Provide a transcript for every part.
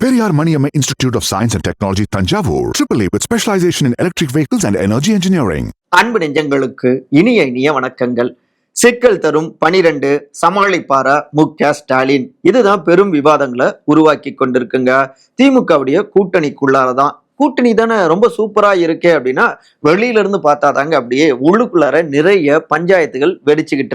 Periyar Maniamma Institute of Science and Technology, Tanjavur. AAA with specialization in electric vehicles and energy engineering. அன்பு நெஞ்சங்களுக்கு இனிய இனிய வணக்கங்கள் சிக்கல் தரும் பனிரெண்டு சமாளிப்பாரா மு க ஸ்டாலின் இதுதான் பெரும் விவாதங்களை உருவாக்கி கொண்டிருக்குங்க திமுகவுடைய கூட்டணிக்குள்ளாரதான் கூட்டணி தானே ரொம்ப சூப்பரா இருக்கே அப்படின்னா வெளியில இருந்து பார்த்தா தாங்க அப்படியே உள்ளுக்குள்ளார நிறைய பஞ்சாயத்துகள் வெடிச்சுக்கிட்டு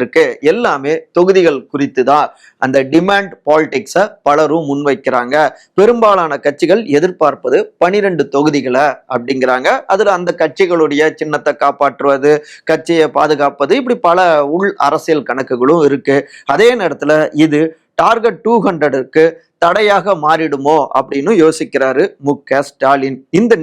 இருக்கு. எல்லாமே தொகுதிகள் குறித்து தான் அந்த டிமாண்ட் பாலிடிக்ஸை பலரும் முன்வைக்கிறாங்க. பெரும்பாலான கட்சிகள் எதிர்பார்ப்பது பனிரெண்டு தொகுதிகளை அப்படிங்கிறாங்க. அதுல அந்த கட்சிகளுடைய சின்னத்தை காப்பாற்றுவது கட்சியை பாதுகாப்பது இப்படி பல உள் அரசியல் கணக்குகளும் இருக்கு. அதே நேரத்துல இது டார்கெட் டூ ஹண்ட்ரடுக்கு தடையாக மாறிடுமோ அப்படின்னு யோசிக்கிறாரு மு க ஸ்டாலின். இந்த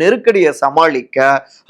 நெருக்கடியை சமாளிக்க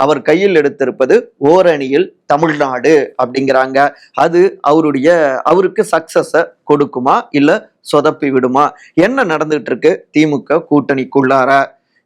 அவர் கையில் எடுத்திருப்பது ஓரணியில் தமிழ்நாடு அப்படிங்கிறாங்க. அது அவருடைய அவருக்கு சக்சஸை கொடுக்குமா இல்லை சொதப்பி விடுமா? என்ன நடந்துட்டு இருக்கு? திமுக கூட்டணிக்குள்ளார.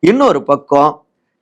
இன்னொரு பக்கம்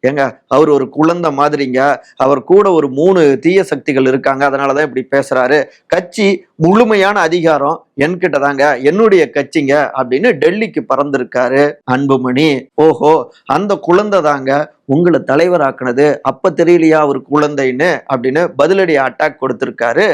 ஏங்க அவர் ஒரு குழந்தை மாதிரிங்க. அவர் கூட ஒரு மூணு தீய சக்திகள் இருக்காங்க. அதனாலதான் இப்படி பேசுறாரு. கட்சி முழுமையான அதிகாரம் என்கிட்ட தாங்க என்னுடைய கட்சிங்க அப்படின்னு டெல்லிக்கு பறந்திருக்காரு அன்புமணி. ஓஹோ அந்த குழந்தை தாங்க உங்களை தலைவராக்குனது. அப்ப தெரியலையா அவர் குழந்தைன்னு அப்படின்னு பதிலடி அட்டாக் கொடுத்திருக்காரு.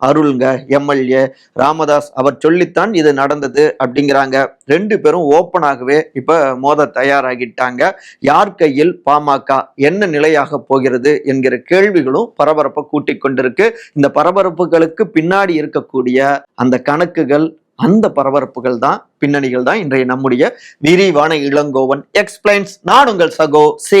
அருள்ங்க எம்எல்ஏ ராமதாஸ் அவர் சொல்லித்தான் இது நடந்தது அப்படிங்கிறாங்க. ரெண்டு பேரும் ஓப்பனாகவே இப்போ மோத தயாராகிட்டாங்க. யார் கையில் பாமக என்ன நிலையாக போகிறது என்கிற கேள்விகளும் பரபரப்பை கூட்டிக் கொண்டிருக்கு. இந்த பரபரப்புகளுக்கு பின்னாடி இருக்கக்கூடிய அந்த கணக்குகள் அந்த பரபரப்புகள் தான் பின்னணிகள் தான் இன்றைய நம்முடைய விரிவான இளங்கோவன் எக்ஸ்பிளைன்ஸ் நான் உங்கள் சகோ சே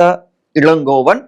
த இளங்கோவன்.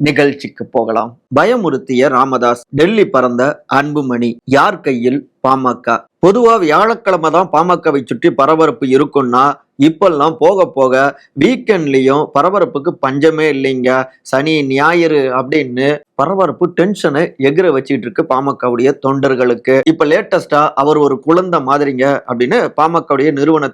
நிகழ்ச்சிக்கு போகலாம். பயமுறுத்திய ராமதாஸ் டெல்லி பறந்த அன்புமணி யார் கையில் பாமக? பொதுவா வியாழக்கிழமை தான் பாமகவை சுற்றி பரபரப்பு இருக்கும்னா இப்பெல்லாம் போக போக வீக்கெண்ட்லயும் பரபரப்புக்கு பஞ்சமே இல்லைங்க. சனி ஞாயிறு அப்படின்னு பரபரப்பு டென்ஷனை எகிர வச்சிட்டு இருக்கு பாமகவுடைய தொண்டர்களுக்கு. இப்ப லேட்டஸ்டா அவர் ஒரு குழந்தை மாதிரிங்க அப்படின்னு பாமகவுடைய நிறுவன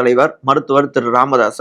தலைவர் மருத்துவர் திரு ராமதாச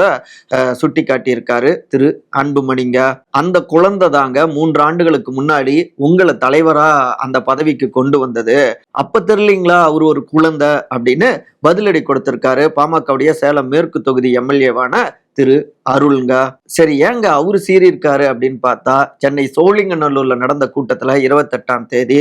சுட்டி காட்டியிருக்காரு திரு அன்புமணிங்க. அந்த குழந்தை தாங்க மூன்று ஆண்டுகளுக்கு முன்னாடி உங்களை தலைவரா அந்த பதவிக்கு கொண்டு வந்தது. அப்ப தெரியலீங்களா? அவர் ஒரு குழந்தை அப்படின்னு பதிலடி கொடுத்திருக்காரு பாமகவுடைய சேலம் மேற்கு தொகுதி எம்எல்ஏவான திரு அருள்ங்க. சரி ஏங்க அவரு சீறியிருக்காரு அப்படின்னு பார்த்தா சென்னை சோழிங்கநல்லூர்ல நடந்த கூட்டத்துல இருபத்தெட்டாம் தேதி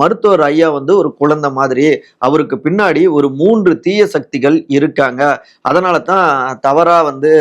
மருத்துவர் ஐயா வந்து ஒரு குழந்தை மாதிரி அவருக்கு பின்னாடி ஒரு மூன்று தீய சக்திகள் இருக்காங்க. அதனால தான் தவறா வந்து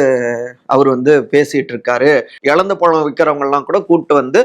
அவர் வந்து பேசிட்டு இருக்காரு இழந்த பழம் விற்கிறவங்க எல்லாம் கூட கூப்பிட்டு வந்து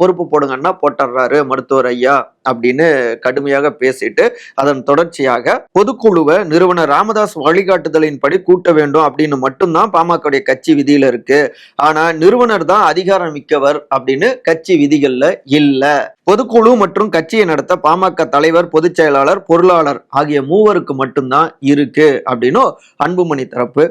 பொறுப்பு போடுங்கன்னா போட்டுடுறாரு மருத்துவர் ஐயா. அப்படின்னு கடுமையாக பேசிட்டு அதன் தொடர்ச்சியாக பொதுக்குழுவை நிறுவனர் ராமதாஸ் வழிகாட்டுதலின்படி கூட்ட வேண்டும் அப்படின்னு மட்டும்தான் பாமகவுடைய கட்சி விதியில இருக்கு. ஆனா நிறுவனர் தான் அதிகாரம் மிக்கவர் அப்படின்னு கட்சி விதிகள்ல இல்ல. பொதுக்குழு மற்றும் கட்சியை நடத்த பாமக தலைவர் பொதுச் செயலாளர் பொருளாளர் ஆகிய மூவருக்கு மட்டும்தான் இருக்கு அப்படின்னும் அன்புமணி தரப்பு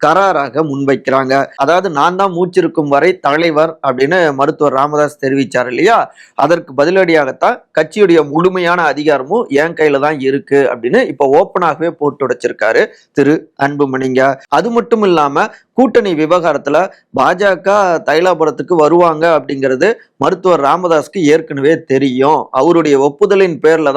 கராராக முன்வைக்கிறாங்க. அதாவது நான் தான் மூச்சிருக்கும் வரை தலைவர் அப்படின்னு மருத்துவர் ராமதாஸ் தெரிவிச்சார் இல்லையா? அதற்கு பதிலடியாகத்தான் கட்சியுடைய முழுமையான அதிகாரமும் என் கையில தான் இருக்கு அப்படின்னு இப்ப ஓப்பனாகவே போட்டு உடைச்சிருக்காரு திரு அன்புமணிங்க. அது மட்டும் இல்லாம கூட்டணி விவகாரத்துல பாஜக தைலாபுரத்துக்கு வருவாங்க அப்படிங்கிறது மருத்துவர் ராமதாஸ்க்கு ஏற்கனவே தெரியும். அவருடைய ஒப்புதலின் பேர்ல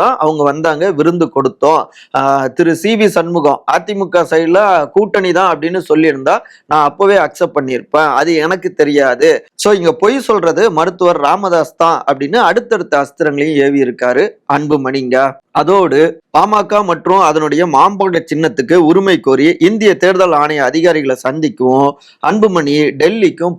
தான் அவங்க வந்தாங்க விருந்து கொடுத்தோம். ஆஹ் திரு சி வி சண்முகம் அதிமுக சைடுல கூட்டணி தான் அப்படின்னு சொல்லியிருந்தா நான் அப்பவே அக்செப்ட் பண்ணியிருப்பேன். அது எனக்கு தெரியாது. ஸோ இங்க பொய் சொல்றது மருத்துவர் ராமதாஸ் தான் அப்படின்னு அடுத்தடுத்த அஸ்திரங்களையும் ஏவி இருக்காரு அன்புமணிங்க அதோடு பாமக மற்றும் அதனுடைய மாம்பழ சின்னத்துக்கு உரிமை கோரி இந்திய தேர்தல் ஆணைய அதிகாரிகளை சந்திக்கவும் அன்புமணி டெல்லிக்கும்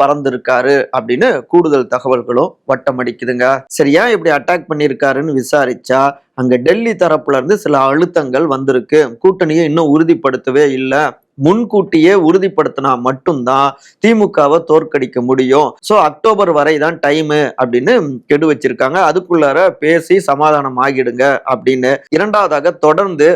பறந்திருக்காரு அப்படின்னு கூடுதல் தகவல்களும் வட்டமடிக்குதுங்க. சரியா இப்படி அட்டாக் பண்ணியிருக்காருன்னு விசாரிச்சா அங்க டெல்லி தரப்புல இருந்து சில அழுத்தங்கள் வந்திருக்கு. கூட்டணியை இன்னும் உறுதிப்படுத்தவே இல்லை. முன்கூட்டியே உறுதிப்படுத்தினா மட்டும்தான் திமுகவை தோற்கடிக்க முடியும். ஸோ அக்டோபர் வரை தான் டைமு அப்படின்னு கெடு வச்சிருக்காங்க. அதுக்குள்ளார பேசி சமாதானம் ஆகிடுங்க அப்படின்னு இரண்டாவதாக தொடர்ந்து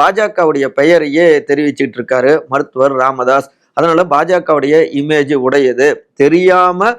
பாஜகவுடைய பெயரையே தெரிவிச்சிட்டு இருக்காரு மருத்துவர் ராமதாஸ். அதனால பாஜகவுடைய இமேஜ் உடையது தெரியாம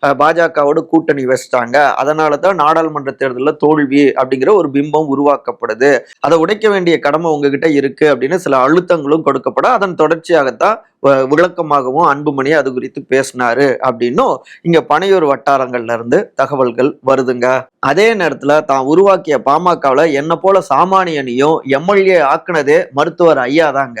பாஜகவோட கூட்டணி வச்சிட்டாங்க. அதனால தான் நாடாளுமன்ற தேர்தலில் தோல்வி அப்படிங்கிற ஒரு பிம்பம் உருவாக்கப்படுது. அதை உடைக்க வேண்டிய கடமை உங்ககிட்ட இருக்கு அப்படின்னு சில அழுத்தங்களும் கொடுக்கப்பட அதன் தொடர்ச்சியாகத்தான் விளக்கமாகவும் அன்புமணி அது குறித்து பேசினாரு அப்படின்னும் இங்க பனையூர் வட்டாரங்கள்ல இருந்து தகவல்கள் வருதுங்க. அதே நேரத்துல தான் உருவாக்கிய பாமகவுல என்ன போல சாமானியனையும் எம்எல்ஏ ஆக்குனதே மருத்துவர் ஐயா தாங்க.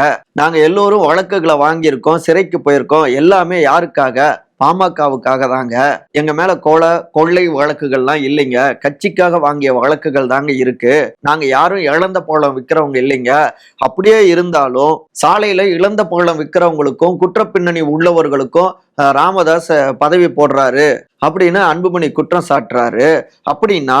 நாங்க எல்லோரும் வழக்குகளை வாங்கியிருக்கோம் சிறைக்கு போயிருக்கோம் எல்லாமே யாருக்காக? பாமகவுக்காக தாங்க எங்க மேல கோல கொள்ளை வழக்குகள்லாம் இல்லைங்க. கட்சிக்காக வாங்கிய வழக்குகள் தாங்க இருக்கு. நாங்க யாரும் இழந்த போலம் விற்கிறவங்க இல்லைங்க. அப்படியே இருந்தாலும் சாலையில இழந்த போலம் விற்கிறவங்களுக்கும் குற்றப்பின்னணி உள்ளவர்களுக்கும் ராமதாஸ் பதவி போடுறாரு. அப்படின்னு அன்புமணி குற்றம் சாட்டுறாரு. அப்படின்னா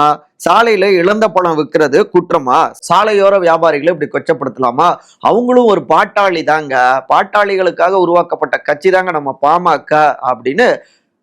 சாலையில இழந்த பழம் விற்கிறது குற்றமா? சாலையோர வியாபாரிகளை இப்படி கொச்சப்படுத்தலாமா? அவங்களும் ஒரு பாட்டாளி தாங்க. பாட்டாளிகளுக்காக உருவாக்கப்பட்ட கட்சி தாங்க நம்ம பாமக அப்படின்னு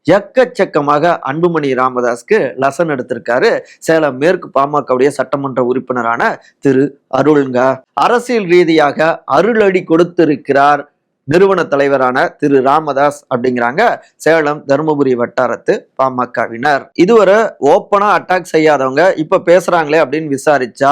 எக்கச்சக்கமாக அன்புமணி ராமதாஸ்க்கு லசன் எடுத்திருக்காரு. சேலம் மேற்கு பாமகவுடைய சட்டமன்ற உறுப்பினரான திரு அருள்ங்க. அரசியல் ரீதியாக அருளடி கொடுத்திருக்கிறார் நிறுவன தலைவரான திரு ராமதாஸ் அப்படிங்கிறாங்க. சேலம் தருமபுரி வட்டாரத்து பாமகவினர். இதுவரை ஓப்பனா அட்டாக் செய்யாதவங்க இப்ப பேசுறாங்களே அப்படின்னு விசாரிச்சா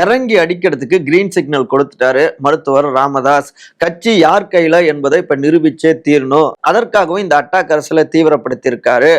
இறங்கி அடிக்கிறதுக்கு கிரீன் சிக்னல் கொடுத்துட்டாரு மருத்துவர் ராமதாஸ். கட்சி யார் கையில என்பதை இப்ப நிரூபிச்சே தீரணும். அதற்காகவும் இந்த அட்டாக் அரசியலை தீவிரப்படுத்தியிருக்காரு.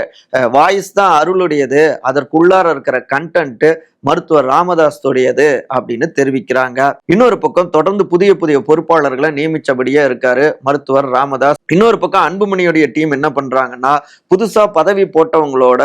வாய்ஸ் தான் அருளுடையது. அதற்குள்ளார இருக்கிற கண்டென்ட் மருத்துவர் ராமதாஸ்துடையது அப்படின்னு தெரிவிக்கிறாங்க. இன்னொரு பக்கம் தொடர்ந்து புதிய புதிய பொறுப்பாளர்களை நியமிச்சபடியே இருக்காரு மருத்துவர் ராமதாஸ். இன்னொரு பக்கம் அன்புமணியுடைய டீம் என்ன பண்றாங்கன்னா புதுசா பதவி போட்டவங்களோட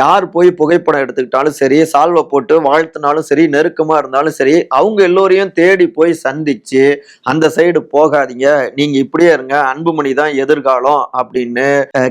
யார் போய் புகைப்படம் எடுத்துக்கிட்டாலும் சரி சால்வை போட்டு வாழ்த்தினாலும் சரி நெருக்கமா இருந்தாலும் சரி அவங்க எல்லோரையும் தேடி போய் சந்திச்சு அந்த சைடு போகாதீங்க நீங்க இப்படியே இருங்க அன்புமணி தான் எதிர்காலம் அப்படின்னு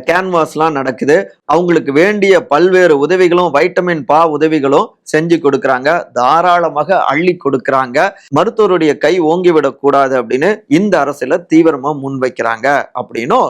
கேன்வாஸ்லாம் நடக்குது. அவங்களுக்கு வேண்டிய பல்வேறு உதவிகளும் வைட்டமின் பா உதவிகளும் செஞ்சு கொடுக்குறாங்க. தாராளமாக அள்ளி கொடுக்குறாங்க. மருத்துவருடைய கை ஓங்கிவிடக்கூடாது அப்படின்னு இந்த அரசியல தீவிரமா முன்வைக்கிறாங்க. அப்படின்னும்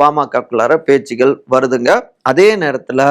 பாமகக்குள்ளார பேச்சுகள் வருதுங்க. அதே நேரத்தில்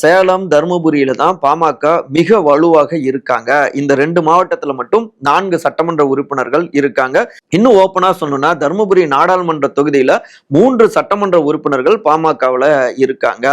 சேலம் தருமபுரியில் தான் பாமக மிக வலுவாக இருக்காங்க. இந்த ரெண்டு மாவட்டத்தில் மட்டும் நான்கு சட்டமன்ற உறுப்பினர்கள் இருக்காங்க. இன்னும் ஓப்பனாக சொல்லணும்னா தருமபுரி நாடாளுமன்ற தொகுதியில் மூன்று சட்டமன்ற உறுப்பினர்கள் பாமகவில் இருக்காங்க.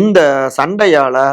இந்த சண்டையால்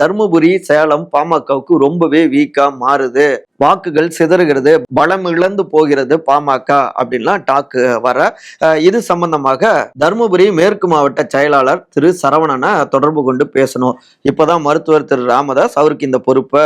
தருமபுரி சேலம் பாமகவுக்கு ரொம்பவே வீக்காக மாறுது. வாக்குகள் சிதறுகிறது பலம் இழந்து போகிறது பாமக அப்படின்லாம் டாக்கு வர இது சம்பந்தமாக தருமபுரி மேற்கு மாவட்ட செயலாளர் திரு சரவணனை தொடர்பு கொண்டு பேசணும். இப்போதான் மருத்துவர் திரு ராமதாஸ் அவருக்கு இந்த பொறுப்பை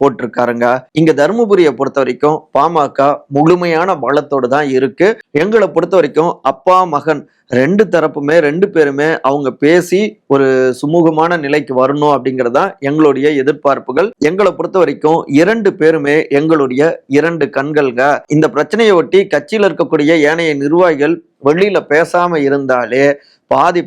போட்டிருக்காருங்க. இங்க தருமபுரியை பொறுத்த வரைக்கும் பாமக முழுமையான பலத்தோடு தான் இருக்கு. எங்களை பொறுத்த வரைக்கும் அப்பா மகன் ரெண்டு தரப்புமே ரெண்டு பேருமே அவங்க பேசி ஒரு சுமூகமான நிலைக்கு வரணும் அப்படிங்கிறது தான் எங்களுடைய எதிர்பார்ப்புகள். எங்களை பொறுத்த வரைக்கும் இரண்டு பேருமே எங்களுடைய இரண்டு கண்கள்க. இந்த பிரச்சனையை ஒட்டி கட்சியில் இருக்கக்கூடிய ஏனைய நிர்வாகிகள் வெளியில பேசாம இருந்தாலே பாதி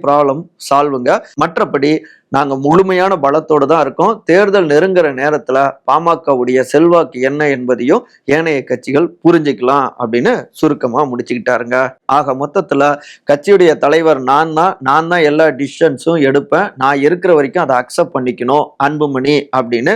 ப்ராப்ளம் சால்வுங்க மற்றபடி நாங்கள் முழுமையான பலத்தோடு தான் இருக்கோம். தேர்தல் நெருங்குற நேரத்தில் பாமகவுடைய செல்வாக்கு என்ன என்பதையும் ஏனைய கட்சிகள் புரிஞ்சுக்கலாம் அப்படின்னு சுருக்கமாக முடிச்சுக்கிட்டாருங்க. ஆக மொத்தத்தில் கட்சியுடைய தலைவர் நான் தான் நான் தான் எல்லா டிசிஷன்ஸும் எடுப்பேன். நான் இருக்கிற வரைக்கும் அதை அக்செப்ட் பண்ணிக்கணும் அன்புமணி அப்படின்னு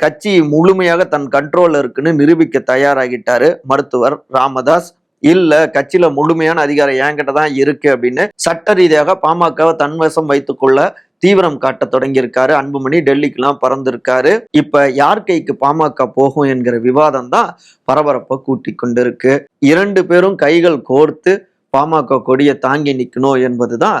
கட்சி முழுமையாக தன் கண்ட்ரோலில் இருக்குன்னு நிரூபிக்க தயாராகிட்டாரு மருத்துவர் ராமதாஸ். இல்ல கட்சியில முழுமையான அதிகாரம் என்கிட்ட தான் இருக்கு அப்படின்னு சட்ட ரீதியாக பாமகவை தன்வசம் வைத்துக்கொள்ள தீவிரம் காட்ட தொடங்கியிருக்காரு. அன்புமணி டெல்லிக்கெல்லாம் பறந்திருக்காரு. இப்ப யார் கைக்கு பாமக போகும் என்கிற விவாதம் தான் பரபரப்பை கூட்டி கொண்டிருக்கு. இரண்டு பேரும் கைகள் கோர்த்து பாமக கொடியை தாங்கி நிற்கணும் என்பதுதான்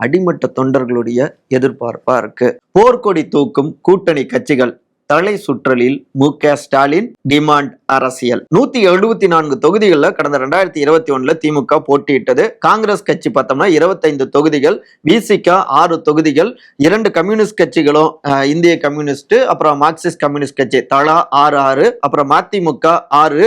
அடிமட்ட தொண்டர்களுடைய எதிர்பார்ப்பா இருக்கு. போர்க்கொடி தூக்கும் கூட்டணி கட்சிகள் தலை சுற்றலில் மு. க. ஸ்டாலின் டிமாண்ட் அரசியல். நூத்தி எழுபத்தி நான்கு தொகுதிகளில் கடந்த ரெண்டாயிரத்தி இருபத்தி ஒண்ணுல திமுக போட்டியிட்டது. காங்கிரஸ் கட்சி பார்த்தோம்னா இருபத்தைந்து தொகுதிகள் விசிக ஆறு தொகுதிகள் இரண்டு கம்யூனிஸ்ட் கட்சிகளும் இந்திய கம்யூனிஸ்ட் அப்புறம் மார்க்சிஸ்ட் கம்யூனிஸ்ட் கட்சி தலா ஆறு ஆறு அப்புறம் மதிமுக ஆறு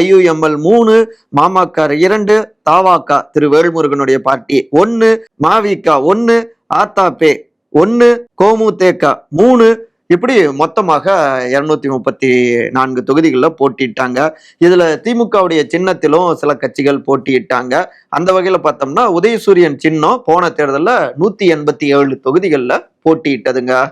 ஐயுஎம்எல் மூணு மாமக இரண்டு தாவாக்கா திரு வேல்முருகனுடைய பார்ட்டி ஒன்னு மாவிகா ஒன்னு ஆத்தாப்பே ஒன்னு கோமுதேகா மூணு இப்படி மொத்தமாக இருநூத்தி முப்பத்தி நான்கு தொகுதிகளில் போட்டியிட்டாங்க. இதுல திமுகவுடைய சின்னத்திலும் சில கட்சிகள் போட்டியிட்டாங்க. அந்த வகையில பார்த்தோம்னா உதயசூரியன் சின்னம் போன தேர்தலில் நூத்தி எண்பத்தி ஏழு தொகுதிகளில் போட்டியிட்டதுங்க.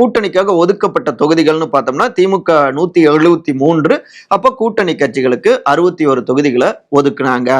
கூட்டணிக்காக ஒதுக்கப்பட்ட தொகுதிகள்னு பார்த்தோம்னா திமுக நூத்தி எழுபத்தி மூன்று அப்ப கூட்டணி கட்சிகளுக்கு அறுபத்தி ஒரு தொகுதிகளை ஒதுக்குனாங்க.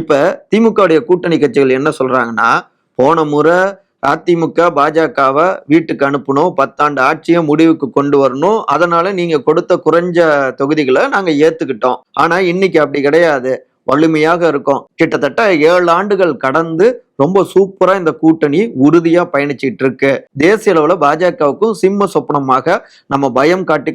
இப்ப திமுகவுடைய கூட்டணி கட்சிகள் என்ன சொல்றாங்கன்னா போன முறை அதிமுக பாஜகவை வீட்டுக்கு அனுப்பணும். பத்தாண்டு ஆட்சியை முடிவுக்கு கொண்டு வரணும். அதனால நீங்க கொடுத்த குறைஞ்ச தொகுதிகளை நாங்க ஏத்துக்கிட்டோம். ஆனா இன்னைக்கு அப்படி கிடையாது. வலிமையாக இருக்கும். கிட்டத்தட்ட ஏழு ஆண்டுகள் கடந்து ரொம்ப சூப்பரா இந்த கூட்டணி உறுதியா பயணிச்சிட்டு இருக்கு. தேசிய அளவுல பாஜகவுக்கும் சிம்ம சொப்பனமாக நம்ம பயம் காட்டி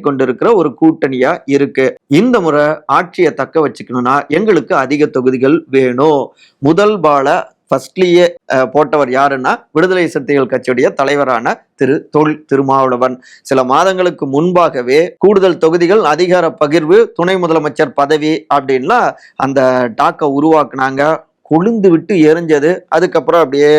கொண்டிருக்கிற ஒரு கூட்டணியா இருக்கு. இந்த முறை ஆட்சியை தக்க வச்சுக்கணும்னா எங்களுக்கு அதிக தொகுதிகள் வேணும். முதல் பால ஃபர்ஸ்ட்லியே போட்டவர் யாருன்னா விடுதலை சிறுத்தைகள் கட்சியுடைய தலைவரான திரு தொல் திருமாவளவன். சில மாதங்களுக்கு முன்பாகவே கூடுதல் தொகுதிகள் அதிகார பகிர்வு துணை முதலமைச்சர் பதவி அப்படின்லாம் அந்த டாக்கை உருவாக்குனாங்க. கொழுந்து விட்டு எரிஞ்சது. அதுக்கப்புறம் அப்படியே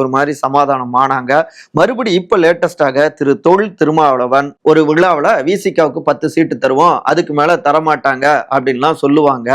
ஒரு மாதிரி சமாதானம் ஆனாங்க மறுபடி இப்போ லேட்டஸ்டாக திரு தொல் திருமாவளவன் ஒரு விழாவில் விசிகாவுக்கு பத்து சீட்டு தருவோம் அதுக்கு மேலே தரமாட்டாங்க அப்படின்லாம் சொல்லுவாங்க.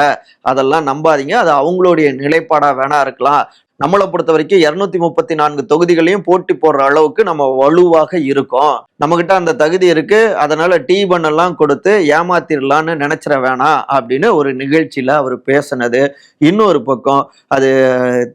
அதெல்லாம் நம்பாதீங்க. அது அவங்களுடைய நிலைப்பாடாக வேணா இருக்கலாம். நம்மளை பொறுத்த வரைக்கும் இருநூத்தி முப்பத்தி நான்கு தொகுதிகளையும் போட்டி போடுற அளவுக்கு நம்ம வலுவாக இருக்கோம். நம்மகிட்ட அந்த தகுதி இருக்கு. அதனால டீ பண்ணெல்லாம் கொடுத்து ஏமாத்திரலான்னு நினைச்சிட வேணாம் அப்படின்னு ஒரு நிகழ்ச்சியில அவர் பேசினது. இன்னொரு பக்கம் அது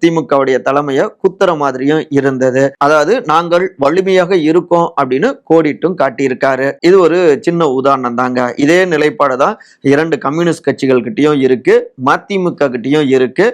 திமுகவுடைய தலைமையை குத்துற மாதிரியும் இருந்தது. அதாவது நாங்கள் வலிமையாக இருக்கோம் அப்படின்னு கோடிட்டும் காட்டியிருக்காரு. இது ஒரு சின்ன உதாரணம் தாங்க. இதே நிலைப்பாடு தான் இரண்டு கம்யூனிஸ்ட் கட்சிகள் கிட்டேயும் இருக்கு. மதிமுக கிட்டேயும் இருக்கு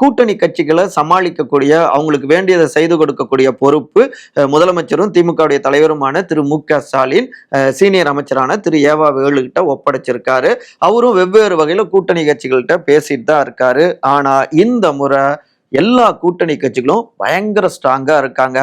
கூட்டணி கட்சிகளை சமாளிக்கக்கூடிய அவங்களுக்கு வேண்டியதை செய்து கொடுக்கக்கூடிய பொறுப்பு முதலமைச்சரும் திமுகவுடைய தலைவருமான திரு. மு. க. ஸ்டாலின் சீனியர் அமைச்சரான திரு. ஏவா வேலு கிட்ட ஒப்படைச்சிருக்காரு. அவரும் வெவ்வேறு வகையில கூட்டணி கட்சிகள்கிட்ட பேசிட்டு தான் இருக்காரு. ஆனா இந்த முறை எல்லா கூட்டணி கட்சிகளும் பயங்கர ஸ்ட்ராங்கா இருக்காங்க.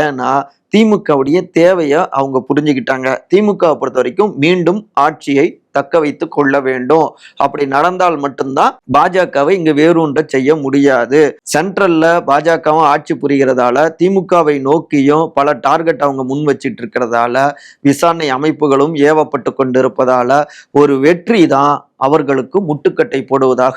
ஏன்னா திமுகவுடைய தேவையை அவங்க புரிஞ்சுக்கிட்டாங்க. திமுகவை பொறுத்த வரைக்கும் மீண்டும் ஆட்சியை தக்க வைத்து கொள்ள வேண்டும். அப்படி நடந்தால் மட்டும்தான் பாஜகவை இங்கு வேரூன்ற செய்ய முடியாது. சென்ட்ரல்ல பாஜகவும் ஆட்சி புரிகிறதால திமுகவை நோக்கியும் பல டார்கெட் அவங்க முன் வச்சிட்டு இருக்கிறதால விசாரணை அமைப்புகளும் ஏவப்பட்டு கொண்டிருப்பதால ஒரு வெற்றி தான் அவர்களுக்கு முட்டுக்கட்டை போடுவதாக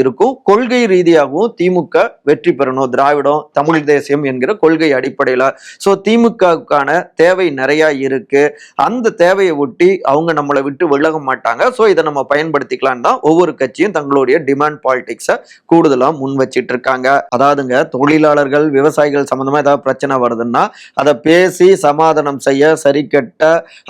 இருக்கும். கொள்கை ரீதியாகவும் திமுக வெற்றி பெறணும். திராவிடம் தமிழ் தேசியம் என்கிற கொள்கை அடிப்படையில். ஸோ திமுகவுக்கான தேவை நிறையா இருக்கு. அந்த தேவையை ஒட்டி அவங்க நம்மளை விட்டு விலக மாட்டாங்க. ஸோ இதை நம்ம பயன்படுத்திக்கலாம் தான் ஒவ்வொரு கட்சியும் தங்களுடைய டிமாண்ட் பாலிடிக்ஸை கூடுதலாக முன் வச்சிட்டு இருக்காங்க அதாவதுங்க தொழிலாளர்கள் விவசாயிகள் சம்மந்தமாக ஏதாவது பிரச்சனை வருதுன்னா அதை பேசி சமாதானம் செய்ய சரி கட்ட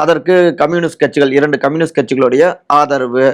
அதற்கு கம்யூனிஸ்ட் கட்சிகள் இரண்டு கம்யூனிஸ்ட் கட்சிகளுடைய ஆதரவு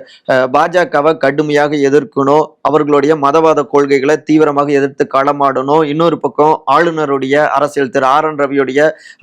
பாஜக பாஜகவை கடுமையாக எதிர்க்கணும் அவர்களுடைய மதவாத கொள்கைகளை தீவிரமாக எதிர்த்து களமாடணும். இன்னொரு பக்கம் ஆளுநருடைய அரசியல் திரு ஆர் என் ரவியுடைய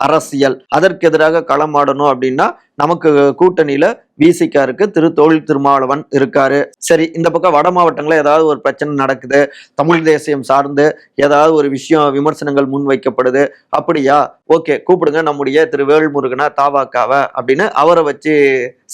அரசியல் அதற்கு எதிராக களமாடணும் அப்படின்னா நமக்கு கூட்டணியில விசிகா இருக்கு திரு தொழில் திருமாவளவன் இருக்காரு. சரி இந்த பக்கம் வட மாவட்டங்களில் ஏதாவது ஒரு பிரச்சனை நடக்குது தமிழ் தேசியம் சார்ந்து ஏதாவது ஒரு விஷயம் விமர்சனங்கள் முன் வைக்கப்படுது அப்படியா? ஓகே கூப்பிடுங்க நம்முடைய திரு வேல்முருகனா தாவாக்காவ அப்படின்னு அவரை வச்சு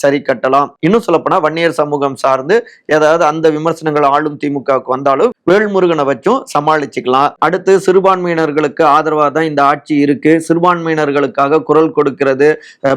சரி கட்டலாம். இன்னும் சொல்லப்போனா வன்னியர் சமூகம் சார்ந்து ஏதாவது அந்த விமர்சனங்கள் ஆளும் திமுகவுக்கு வந்தாலும் வேல்முருகனை வச்சும் சமாளிச்சுக்கலாம். அடுத்து சிறுபான்மையினர்களுக்கு ஆதரவாக தான் இந்த ஆட்சி இருக்கு. சிறுபான்மையினர்களுக்காக குரல் கொடுக்கிறது.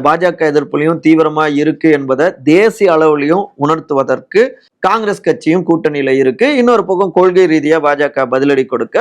பாஜக எதிர்ப்புலையும் தீவிரமா இருக்கு என்பதை தேசிய அளவுலையும் உணர்த்துவதற்கு காங்கிரஸ் கட்சியும் கூட்டணியில இருக்கு. இன்னொரு பக்கம் கொள்கை ரீதியா பாஜக பதிலடி கொடுக்க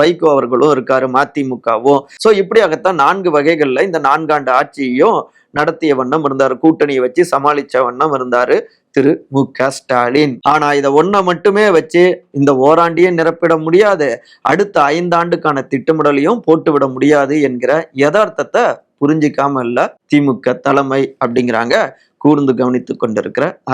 வைகோ அவர்களும் இருக்காரு மதிமுகவும். ஸோ இப்படியாகத்தான் நான்கு வகைகள்ல இந்த நான்காண்டு ஆட்சியையும் நடத்திய வண்ணம் இருந்தார். கூட்டணியை வச்சு சமாளிச்ச வண்ணம் இருந்தாரு. திரு மு க ஸ்டாலின். ஆனா இதை ஒன்ன மட்டுமே வச்சு இந்த ஓராண்டியே நிரப்பிட முடியாது. அடுத்த ஐந்தாண்டுக்கான திட்டமிடலையும் போட்டுவிட முடியாது என்கிற யதார்த்தத்தை புரிஞ்சிக்காம இல்ல திமுக தலைமை அப்படிங்கிறாங்க. கூர்ந்து கவனித்து கொண்டிருக்கிற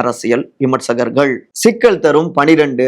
அரசியல் விமர்சகர்கள். சிக்கல் தரும் பனிரெண்டு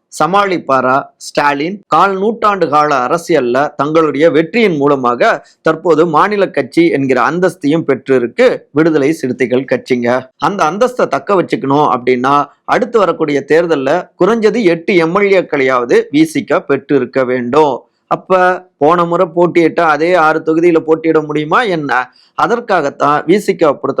சமாளிப்பாரா ஸ்டாலின்? கால் நூற்றாண்டு கால அரசியல்ல தங்களுடைய வெற்றியின் மூலமாக தற்போது மாநில கட்சி என்கிற அந்தஸ்தையும் பெற்றிருக்கு. விடுதலை சிறுத்தைகள் கட்சிங்க. அந்த அந்தஸ்தை தக்க வச்சுக்கணும் அப்படின்னா அடுத்து வரக்கூடிய தேர்தலில் குறைஞ்சது எட்டு எம்எல்ஏக்களையாவது விசிக பெற்று இருக்க வேண்டும். அப்ப போன முறை போட்டியிட்ட அதே ஆறு தொகுதியில போட்டியிட முடியுமா என்ன? அதற்காகத்தான் விசிக பொறுத்த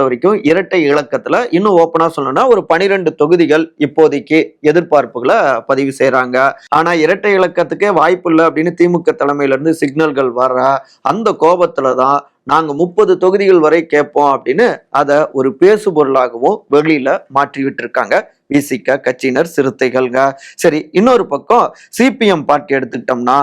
வரைக்கும் இரட்டை இலக்கத்துல இன்னும் ஓப்பனா சொல்லணும்னா ஒரு பனிரெண்டு தொகுதிகள் இப்போதைக்கு எதிர்பார்ப்புகளை பதிவு செய்கிறாங்க ஆனா இரட்டை இலக்கத்துக்கே வாய்ப்பு இல்லை அப்படின்னு திமுக தலைமையில இருந்து சிக்னல்கள் வர்ற அந்த கோபத்தில் தான் நாங்க முப்பது தொகுதிகள் வரை கேட்போம் அப்படின்னு அதை ஒரு பேசு பொருளாகவும் வெளியில மாற்றி விட்டுருக்காங்க விசிக கட்சியினர் சிறுத்தைகள்க சரி இன்னொரு பக்கம் சிபிஎம் பார்ட்டி எடுத்துக்கிட்டோம்னா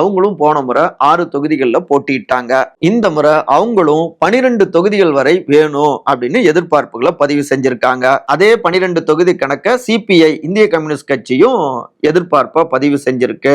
அவங்களும் போன முறை ஆறு தொகுதிகளில் போட்டியிட்டாங்க. இந்த முறை அவங்களும் பனிரெண்டு தொகுதிகள் வரை வேணும் அப்படின்னு எதிர்பார்ப்புகளை பதிவு செஞ்சிருக்காங்க. அதே பனிரெண்டு தொகுதி கணக்க சிபிஐ இந்திய கம்யூனிஸ்ட் கட்சியும் எதிர்பார்ப்பை பதிவு செஞ்சிருக்கு.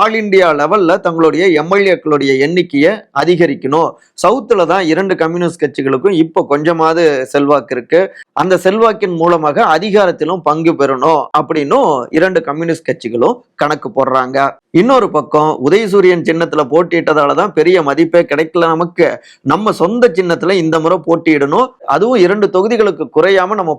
ஆல் இந்தியா லெவல்ல தங்களுடைய எம்எல்ஏக்களுடைய எண்ணிக்கையை அதிகரிக்கணும். சவுத்துல தான் இரண்டு கம்யூனிஸ்ட் கட்சிகளுக்கும் இப்போ கொஞ்சமாவது செல்வாக்கு இருக்கு. அந்த செல்வாக்கின் மூலமாக அதிகாரத்திலும் பங்கு பெறணும் அப்படின்னும் இரண்டு கம்யூனிஸ்ட் கட்சிகளும் கணக்கு போடுறாங்க. இன்னொரு பக்கம் உதயசூரியன் சின்னத்துல போட்டியிட்டதால தான் பெரிய மதிப்பே கிடைக்கல நமக்கு. நம்ம சொந்த சின்னத்துல இந்த முறை போட்டியிடணும். அதுவும் இரண்டு தொகுதிகளுக்கு குறையாம நம்ம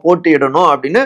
போட்டியிடணும் அப்படின்னு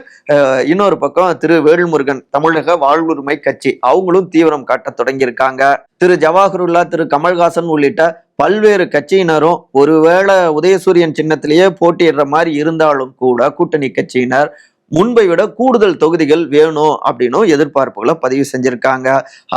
இன்னொரு பக்கம் திரு வேல்முருகன் தமிழக வாழ்வுரிமை கட்சி அவங்களும் தீவிரம் காட்ட தொடங்கியிருக்காங்க. திரு ஜவாஹருல்லா திரு கமல்ஹாசன் உள்ளிட்ட பல்வேறு கட்சியினரும் ஒருவேளை உதயசூரியன் சின்னத்திலேயே போட்டியிடுற மாதிரி இருந்தாலும் கூட கூட்டணி கட்சியினர் முன்பை விட கூடுதல் தொகுதிகள் வேணும் அப்படின்னும் எதிர்பார்ப்புகளை பதிவு செஞ்சிருக்காங்க.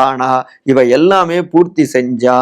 ஆனா இவை எல்லாமே பூர்த்தி செஞ்சா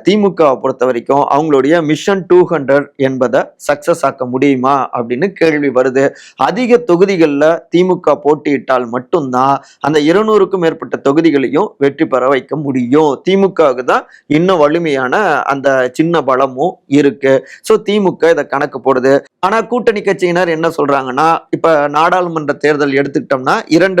திமுகவை பொறுத்த வரைக்கும் அவங்களுடைய மிஷன் டூ ஹண்ட்ரட் என்பதை சக்சஸ் ஆக்க முடியுமா அப்படின்னு கேள்வி வருது. அதிக தொகுதிகளில் திமுக போட்டியிட்டால் மட்டும்தான் அந்த இருநூறுக்கும் மேற்பட்ட தொகுதிகளையும் வெற்றி பெற வைக்க முடியும். திமுகவுக்கு தான் இன்னும் வலிமையான அந்த சின்ன பலமும் இருக்கு. ஸோ திமுக இதை கணக்கு போடுது. ஆனால் கூட்டணி கட்சியினர் என்ன சொல்றாங்கன்னா இப்போ நாடாளுமன்ற தேர்தல் எடுத்துக்கிட்டோம்னா இரண்டு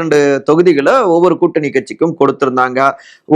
ரெண்டு தொகுதிகளை ஒவ்வொரு கூட்டணி கட்சிக்கும் கொடுத்துருந்தாங்க.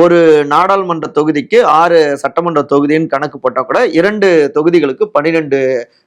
ஒரு நாடாளுமன்ற தொகுதிக்கு ஆறு சட்டமன்ற தொகுதின்னு கணக்கு போட்டால் கூட இரண்டு தொகுதிகளுக்கு பன்னிரெண்டு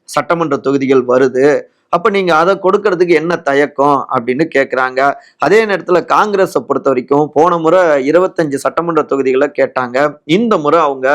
சட்டமன்ற தொகுதிகள் வருது. அப்போ நீங்கள் அதை கொடுக்கறதுக்கு என்ன தயக்கம் அப்படின்னு கேட்குறாங்க அதே நேரத்தில் காங்கிரஸை பொறுத்த வரைக்கும் போன முறை இருபத்தஞ்சு சட்டமன்ற தொகுதிகளை கேட்டாங்க. இந்த முறை அவங்க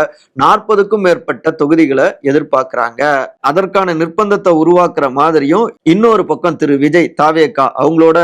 நாற்பதுக்கும் மேற்பட்ட தொகுதிகளை எதிர்பார்க்குறாங்க. அதற்கான நிர்பந்தத்தை உருவாக்குற மாதிரியும் இன்னொரு பக்கம் திரு விஜய் தாவேக்கா அவங்களோட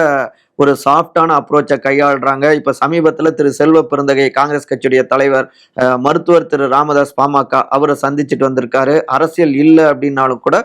ஒரு சாஃப்டான அப்ரோச்சை கையாளுறாங்க. இப்போ சமீபத்தில் திரு செல்வ பெருந்தகை காங்கிரஸ் கட்சியுடைய தலைவர் மருத்துவர் திரு ராமதாஸ் பாமக அவரை சந்திச்சுட்டு வந்திருக்காரு. அரசியல் இல்லை அப்படின்னாலும் கூட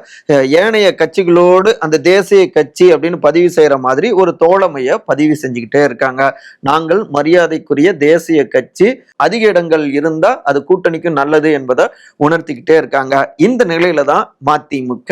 ஏனைய கட்சிகளோடு அந்த தேசிய கட்சி அப்படின்னு பதிவு செய்கிற மாதிரி ஒரு தோழமையை பதிவு செஞ்சுக்கிட்டே இருக்காங்க. நாங்கள் மரியாதைக்குரிய தேசிய கட்சி அதிக இடங்கள் இருந்தால் அது கூட்டணிக்கு நல்லது என்பதை உணர்த்திக்கிட்டே இருக்காங்க. இந்த நிலையில தான் மதிமுக.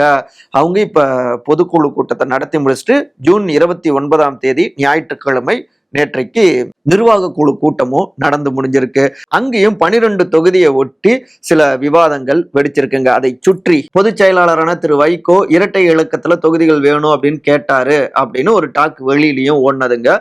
அவங்க இப்போ பொதுக்குழு கூட்டத்தை நடத்தி முடிச்சுட்டு ஜூன் இருபத்தி ஒன்பதாம் தேதி ஞாயிற்றுக்கிழமை நேற்றைக்கு நிர்வாக குழு கூட்டமும் நடந்து முடிஞ்சிருக்கு. அங்கேயும் பனிரெண்டு தொகுதியை ஒட்டி சில விவாதங்கள் வெடிச்சிருக்குங்க. அதை சுற்றி பொதுச் செயலாளரான திரு வைகோ இரட்டை இலக்கத்துல தொகுதிகள் வேணும் அப்படின்னு கேட்டாரு அப்படின்னு ஒரு டாக் வெளியிலையும் ஓடினதுங்க.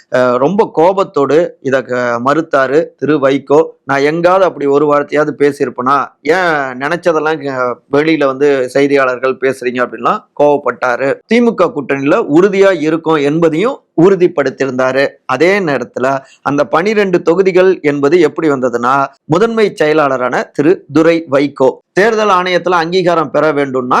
ரொம்ப கோபத்தோடு இதை க- மறுத்தாரு திரு வைகோ. நான் எங்காவது அப்படி ஒரு வார்த்தையாவது பேசியிருப்பேனா? ஏன் நினைச்சதெல்லாம் வெளியில வந்து செய்தியாளர்கள் பேசுறீங்க அப்படின்லாம் கோவப்பட்டாரு. திமுக கூட்டணியில உறுதியா இருக்கும் என்பதையும் உறுதிப்படுத்தியிருந்தாரு. அதே நேரத்துல அந்த பனிரெண்டு தொகுதிகள் என்பது எப்படி வந்ததுன்னா முதன்மை செயலாளரான திரு துரை வைகோ. தேர்தல் ஆணையத்துல அங்கீகாரம் பெற வேண்டும்னா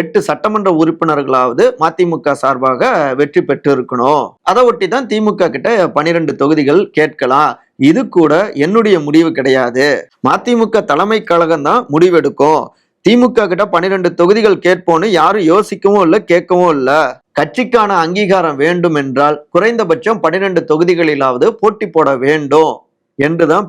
எட்டு சட்டமன்ற உறுப்பினர்களாவது மதிமுக சார்பாக வெற்றி பெற்று இருக்கணும் அதை ஒட்டி தான் திமுக கிட்ட பனிரெண்டு தொகுதிகள் கேட்கலாம். இது கூட என்னுடைய முடிவு கிடையாது. மதிமுக தலைமை கழகம் தான் முடிவெடுக்கும். திமுக கிட்ட பன்னிரெண்டு தொகுதிகள் கேட்போன்னு யாரும் யோசிக்கவும் இல்லை கேட்கவும் இல்லை. கட்சிக்கான அங்கீகாரம் வேண்டும் என்றால் குறைந்தபட்சம் பன்னிரெண்டு தொகுதிகளிலாவது போட்டி போட வேண்டும் என்றுதான்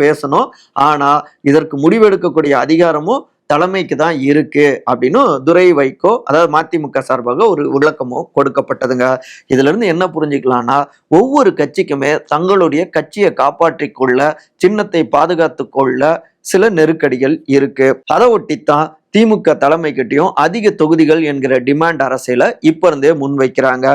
பேசணும். ஆனா இதற்கு முடிவெடுக்கக்கூடிய அதிகாரமும் தலைமைக்கு தான் இருக்கு அப்படின்னு துரை வைகோ அதாவது மதிமுக சார்பாக ஒரு விளக்கமும் கொடுக்கப்பட்டதுங்க. இதுல இருந்து என்ன புரிஞ்சுக்கலாம்னா ஒவ்வொரு கட்சிக்குமே தங்களுடைய கட்சியை காப்பாற்றிக்கொள்ள சின்னத்தை பாதுகாத்து கொள்ள சில நெருக்கடிகள் இருக்கு. அதை ஒட்டித்தான் திமுக தலைமைக்கிட்டையும் அதிக தொகுதிகள் என்கிற டிமாண்ட் அரசியலை இப்ப இருந்தே முன்வைக்கிறாங்க.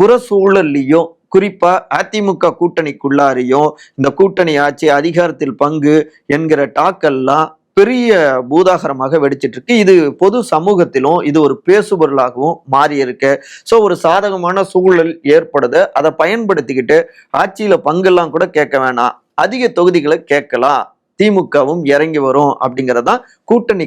புற சூழல்லையும் குறிப்பா அதிமுக கூட்டணிக்குள்ளாரையும் இந்த கூட்டணி ஆட்சி அதிகாரத்தில் பங்கு என்கிற டாக்கெல்லாம் பெரிய பூதாகரமாக வெடிச்சிட்டு இருக்கு. இது பொது சமூகத்திலும் இது ஒரு பேசுபொருளாகவும் மாறி இருக்கு ஸோ ஒரு சாதகமான சூழல் ஏற்படுது. அதை பயன்படுத்திக்கிட்டு ஆட்சியில பங்கெல்லாம் கூட கேட்க வேணாம். அதிக தொகுதிகளை கேட்கலாம். திமுகவும் இறங்கி வரும் அப்படிங்கறதான் கூட்டணி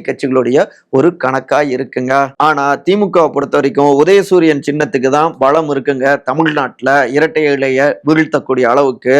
கட்சிகளுடைய ஒரு கணக்கா இருக்குங்க. ஆனா திமுகவை பொறுத்த வரைக்கும் உதயசூரியன் சின்னத்துக்கு தான் பலம் இருக்குங்க. தமிழ்நாட்டுல இரட்டை இலைய வீழ்த்தக்கூடிய அளவுக்கு.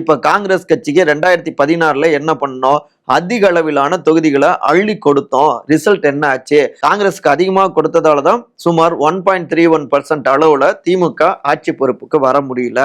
இப்ப காங்கிரஸ் கட்சிக்கு ரெண்டாயிரத்தி பதினாறுல என்ன பண்ணோம் அதிக அளவிலான தொகுதிகளை அள்ளி கொடுத்தோம். ரிசல்ட் என்ன ஆச்சு? காங்கிரஸ்க்கு அதிகமாக கொடுத்ததால தான் சுமார் one point three one percent அளவில் திமுக ஆட்சி பொறுப்புக்கு வர முடியல.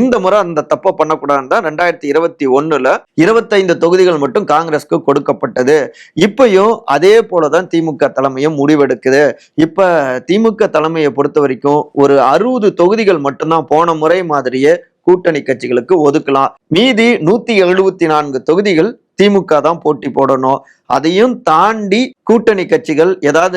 இந்த முறை அந்த தப்பை பண்ணக்கூடாதுன்னு தான் ரெண்டாயிரத்தி இருபத்தி ஒன்னுல இருபத்தைந்து தொகுதிகள் மட்டும் காங்கிரஸ்க்கு கொடுக்கப்பட்டது. இப்பயும் அதே போலதான் திமுக தலைமையும் முடிவெடுக்குது. இப்ப திமுக தலைமையை பொறுத்த வரைக்கும் ஒரு அறுபது தொகுதிகள் மட்டும்தான் போன முறை மாதிரியே கூட்டணி கட்சிகளுக்கு ஒதுக்கலாம். மீதி நூத்தி எழுபத்தி நான்கு தொகுதிகள் திமுக தான் போட்டி போடணும். அதையும் தாண்டி கூட்டணி கட்சிகள் ஏதாவது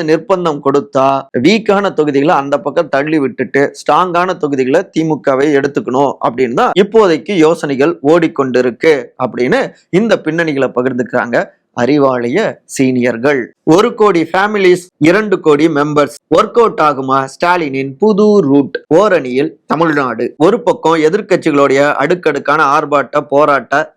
நிர்பந்தம் கொடுத்தா வீக்கான தொகுதிகளை அந்த பக்கம் தள்ளி விட்டுட்டு ஸ்ட்ராங்கான தொகுதிகளை திமுகவை எடுத்துக்கணும் அப்படின்னு தான் இப்போதைக்கு யோசனைகள் ஓடிக்கொண்டிருக்கு அப்படின்னு இந்த பின்னணிகளை பகிர்ந்துக்கிறாங்க அறிவாலய சீனியர்கள். ஒரு கோடி ஃபேமிலிஸ் இரண்டு கோடி மெம்பர்ஸ் ஒர்க் அவுட் ஆகுமா? ஸ்டாலினின் புது ரூட் ஓரணியில் தமிழ்நாடு. ஒரு பக்கம் எதிர்க்கட்சிகளுடைய அடுக்கடுக்கான ஆர்ப்பாட்ட போராட்ட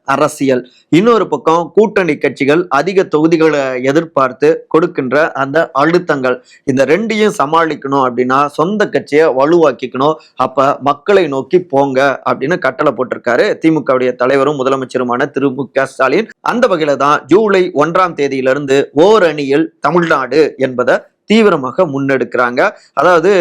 அரசியல். இன்னொரு பக்கம் கூட்டணி கட்சிகள் அதிக தொகுதிகளை எதிர்பார்த்து கொடுக்கின்ற அந்த அழுத்தங்கள். இந்த ரெண்டையும் சமாளிக்கணும் அப்படின்னா சொந்த கட்சியை வலுவாக்கிக்கணும். அப்ப மக்களை நோக்கி போங்க அப்படின்னு கட்டளை போட்டிருக்காரு. திமுகவுடைய தலைவரும் முதலமைச்சருமான திரு மு க ஸ்டாலின். அந்த வகையில தான் ஜூலை ஒன்றாம் தேதியிலிருந்து ஓர் அணியில் தமிழ்நாடு என்பதை தீவிரமாக முன்னெடுக்கிறாங்க. அதாவது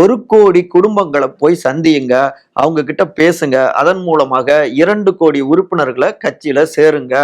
ஒரு கோடி குடும்பங்களை போய் சந்தியுங்க அவங்க கிட்ட பேசுங்க அதன் மூலமாக இரண்டு கோடி உறுப்பினர்களை கட்சியில சேருங்க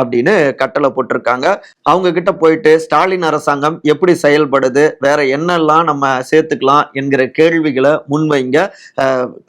அப்படின்னு கட்டளை போட்டிருக்காங்க. அவங்க கிட்ட போயிட்டு ஸ்டாலின் அரசாங்கம் எப்படி செயல்படுது வேற என்னெல்லாம் நம்ம சேர்த்துக்கலாம் என்கிற கேள்விகளை முன்வைங்க.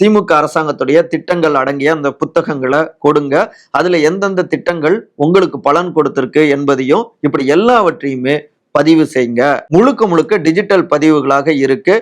திமுக அரசாங்கத்துடைய திட்டங்கள் அடங்கிய அந்த புத்தகங்களை கொடுங்க. அதுல எந்தெந்த திட்டங்கள் உங்களுக்கு பலன் கொடுத்திருக்கு என்பதையும் இப்படி எல்லாவற்றையுமே பதிவு செய்யுங்க. முழுக்க முழுக்க டிஜிட்டல் பதிவுகளாக இருக்கு.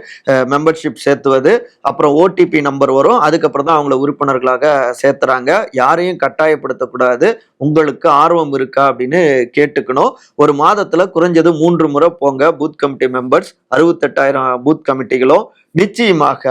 மெம்பர்ஷிப் சேர்த்துவது அப்புறம் ஓடிபி நம்பர் வரும். அதுக்கப்புறம் தான் அவங்கள உறுப்பினர்களாக சேர்த்துறாங்க. யாரையும் கட்டாயப்படுத்தக்கூடாது. உங்களுக்கு ஆர்வம் இருக்கா அப்படின்னு கேட்டுக்கணும். ஒரு மாதத்துல குறைஞ்சது மூன்று முறை போங்க. பூத் கமிட்டி மெம்பர்ஸ் அறுபத்தெட்டாயிரம் பூத் கமிட்டிகளும் நிச்சயமாக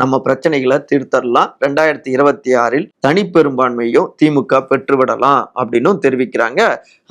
நம்ம பிரச்சனைகளை தீர்த்தரலாம். ரெண்டாயிரத்தி இருபத்தி ஆறில் தனி பெரும்பான்மையும் திமுக பெற்றுவிடலாம் அப்படின்னும் தெரிவிக்கிறாங்க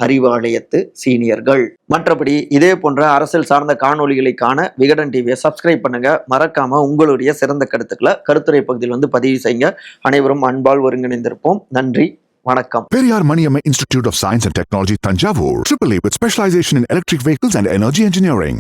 அறிவாலயத்து சீனியர்கள். மற்றபடி இதே போன்ற அரசியல் சார்ந்த காணொலிகளை காண விகடன் டிவியை சப்ஸ்கிரைப் பண்ணுங்க. மறக்காம உங்களுடைய சிறந்த கருத்துக்களை கருத்துரை பகுதியில் வந்து பதிவு செய்யுங்க. அனைவரும் அன்பால் ஒருங்கிணைந்திருப்போம். நன்றி வணக்கம். Periyar Maniamma Institute of science technology Technology, Tanjavur. AAA with specialisation in electric vehicles and energy engineering